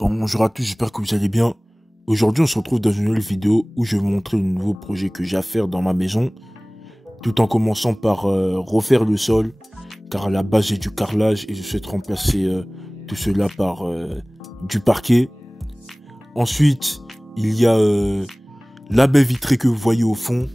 Bonjour à tous, j'espère que vous allez bien. Aujourd'hui, on se retrouve dans une nouvelle vidéo où je vais vous montrer le nouveau projet que j'ai à faire dans ma maison. Tout en commençant par euh, refaire le sol, car à la base j'ai du carrelage et je souhaite remplacer euh, tout cela par euh, du parquet. Ensuite, il y a la baie vitrée que vous voyez au fond,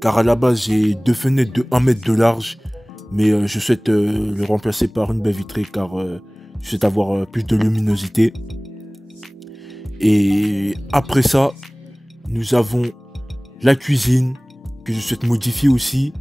car à la base j'ai deux fenêtres de 1 mètre de large, mais je souhaite le remplacer par une baie vitrée car je souhaite avoir plus de luminosité. Et après ça, nous avons la cuisine que je souhaite modifier aussi.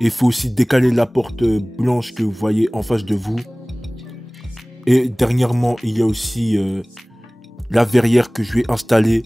Il faut aussi décaler la porte blanche que vous voyez en face de vous. Et dernièrement, il y a aussi euh, la verrière que je vais installer.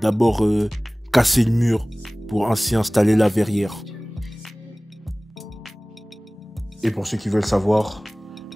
D'abord, euh, casser le mur pour ainsi installer la verrière. Et pour ceux qui veulent savoir,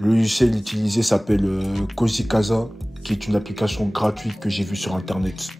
le logiciel utilisé s'appelle euh, Cozy Casa qui est une application gratuite que j'ai vue sur internet.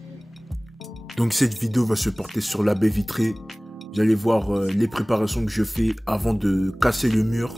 Donc cette vidéo va se porter sur la baie vitrée. Vous allez voir euh, les préparations que je fais avant de casser le mur.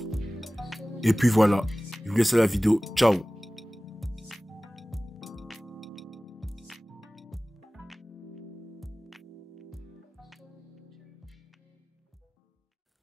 Et puis voilà, je vous laisse à la vidéo. Ciao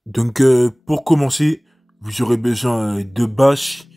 Donc euh, pour commencer, vous aurez besoin de bâches,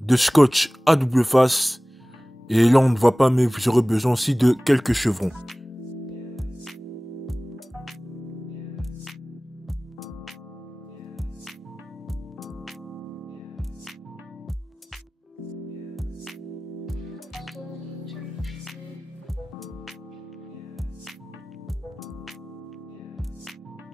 de scotch à double face, et là, on ne voit pas, mais vous aurez besoin aussi de quelques chevrons.